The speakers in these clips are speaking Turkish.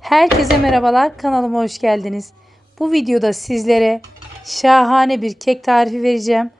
Herkese merhabalar kanalıma hoş geldiniz. Bu videoda sizlere şahane bir kek tarifi vereceğim.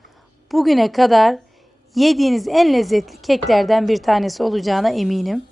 Bugüne kadar yediğiniz en lezzetli keklerden bir tanesi olacağına eminim.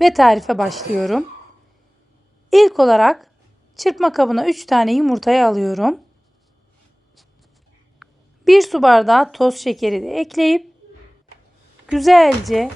Ve tarife başlıyorum. İlk olarak çırpma kabına 3 tane yumurtayı alıyorum. 1 su bardağı toz şekeri de ekleyip güzelce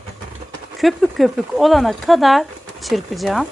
köpük köpük olana kadar çırpacağım.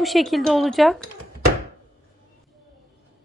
Bu şekilde olacak.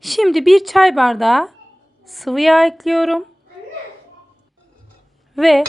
Şimdi bir çay bardağı sıvı yağ ekliyorum. Ve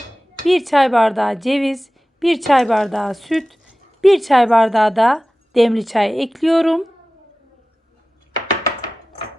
bir çay bardağı ceviz, bir çay bardağı süt, bir çay bardağı da demli çay ekliyorum.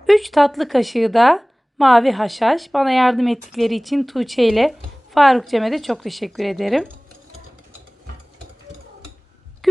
3 tatlı kaşığı da mavi haşhaş. Bana yardım ettikleri için Tuğçe ile Faruk Cem'e de çok teşekkür ederim.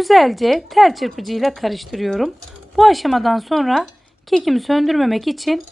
Güzelce tel çırpıcıyla karıştırıyorum. Bu aşamadan sonra kekimi söndürmemek için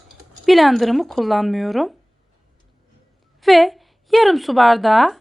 blenderımı kullanmıyorum. Ve yarım su bardağı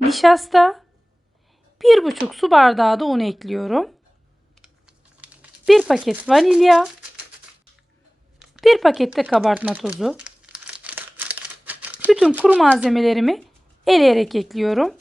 nişasta, bir buçuk su bardağı da un ekliyorum. Bir paket vanilya, bir pakette kabartma tozu. Bütün kuru malzemelerimi eleyerek ekliyorum.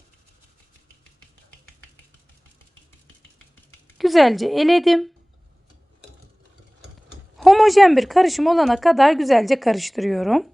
Güzelce eledim. Homojen bir karışım olana kadar güzelce karıştırıyorum.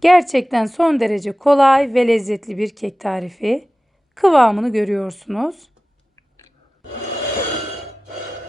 Gerçekten son derece kolay ve lezzetli bir kek tarifi. Kıvamını görüyorsunuz.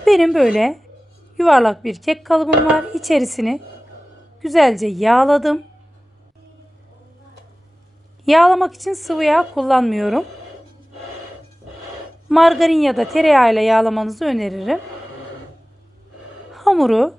Benim böyle yuvarlak bir kek kalıbım var. İçerisini güzelce yağladım. Yağlamak için sıvı yağ kullanmıyorum. Margarin ya da tereyağı ile yağlamanızı öneririm. Hamuru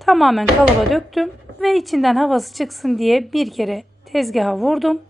tamamen kalıba döktüm ve içinden havası çıksın diye bir kere tezgaha vurdum.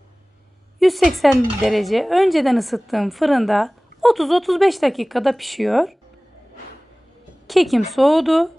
180 derece önceden ısıttığım fırında 30-35 dakikada pişiyor. Kekim soğudu.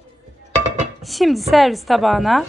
Şimdi servis tabağına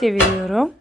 çeviriyorum.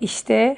İşte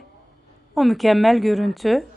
o mükemmel görüntü.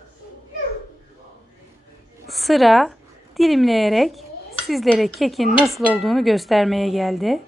Sıra dilimleyerek sizlere kekin nasıl olduğunu göstermeye geldi.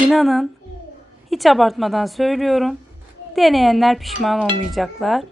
İnanın hiç abartmadan söylüyorum. Deneyenler pişman olmayacaklar.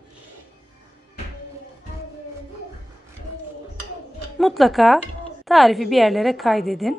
Mutlaka tarifi bir yerlere kaydedin.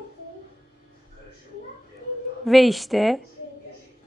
Ve işte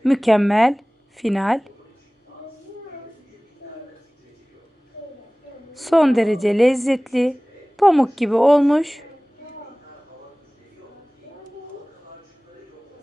mükemmel final. Son derece lezzetli, pamuk gibi olmuş.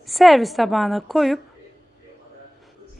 Servis tabağına koyup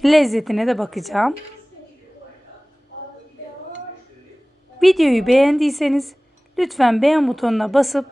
lezzetine de bakacağım. Videoyu beğendiyseniz lütfen beğen butonuna basıp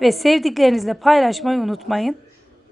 ve sevdiklerinizle paylaşmayı unutmayın.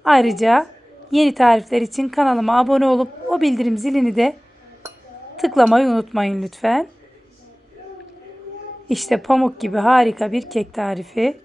Ayrıca yeni tarifler için kanalıma abone olup o bildirim zilini de tıklamayı unutmayın lütfen. İşte pamuk gibi harika bir kek tarifi.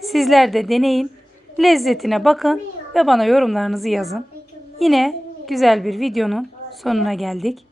Sizler de deneyin, lezzetine bakın ve bana yorumlarınızı yazın. Yine güzel bir videonun sonuna geldik.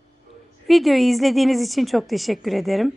Videoyu izlediğiniz için çok teşekkür ederim.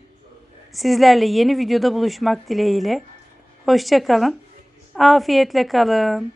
Sizlerle yeni videoda buluşmak dileğiyle. Hoşçakalın. Afiyetle kalın.